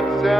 hard to say.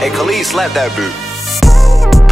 Hey, Khalid, slap that boot.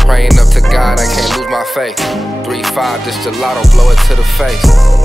Praying up to God, I can't lose my faith. 3-5, this gelato, blow it to the face.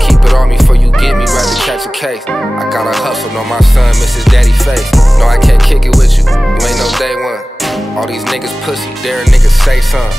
Keep it on me before you get me, rather catch a case. I gotta hustle, know my son miss his daddy face. No, I can't kick it with you, you ain't no day one. All these niggas pussy, dare niggas say something.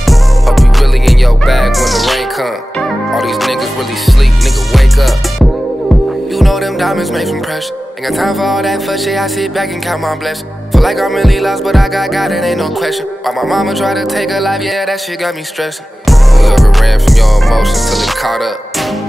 Hope you really in your bag when the rain come. All these niggas really sleep, nigga wake up. You know them diamonds made from pressure. Ain't got time for all that fuss shit, I sit back and count my blessings. Feel like I'm really lost, but I got God, it ain't no question. Why my mama try to take her life, yeah, that shit got me stressing. You ever ran from your emotions till it caught up?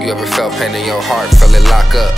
You ever felt pain in your heart, felt it lock up?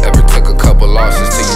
Ever took a couple losses till you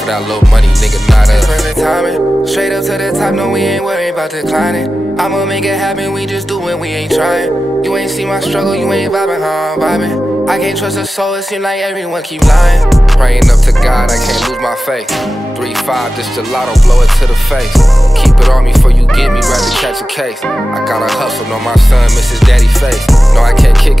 for that little money, nigga, not us. Perfect timing, straight up to the top, no, we ain't worried about declining. I'ma make it happen, we just do it, we ain't trying. You ain't see my struggle, you ain't vibing, how I'm vibing. I can't trust a soul, it seem like everyone keep lying. Praying up to God, I can't lose my faith. 3-5, this gelato, blow it to the face. Keep it on me before you get me, rather catch a case. I gotta hustle, know my son miss his daddy face. No, I can't kick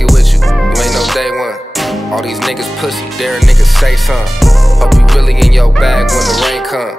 it with you, you ain't no day one. All these niggas pussy, dare niggas say something. Hope you really in your bag when the rain come.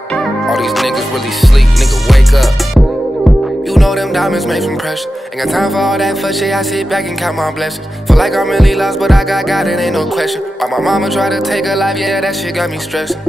All these niggas really sleep, nigga wake up. You know them diamonds made from pressure. Ain't got time for all that fuss shit, I sit back and count my blessings. Feel like I'm really lost, but I got God, it ain't no question. Why my mama try to take her life, yeah, that shit got me stressing.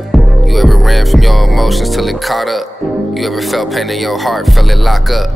You ever ran from your emotions till it caught up? You ever felt pain in your heart, felt it lock up?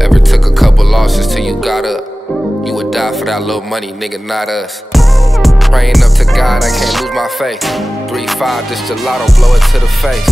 Ever took a couple losses till you got up? You would die for that little money, nigga, not us. Praying up to God, I can't lose my faith. 3-5, this gelato, blow it to the face.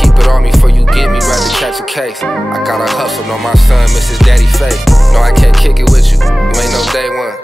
Keep it on me before you get me, rather catch a case. I gotta hustle, know my son miss his daddy face. No, I can't kick it with you, you ain't no day one.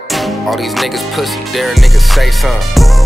All these niggas pussy, dare niggas say something.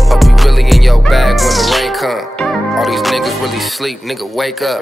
Hope you really in your bag when the rain come. All these niggas really sleep, nigga wake up.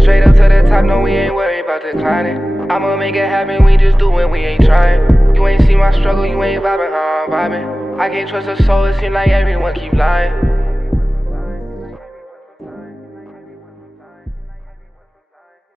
Straight up to the top, no, we ain't worried about declining. I'ma make it happen, we just do it, we ain't trying. You ain't see my struggle, you ain't vibing, how I'm vibing. I can't trust a soul, it seem like everyone keep lying.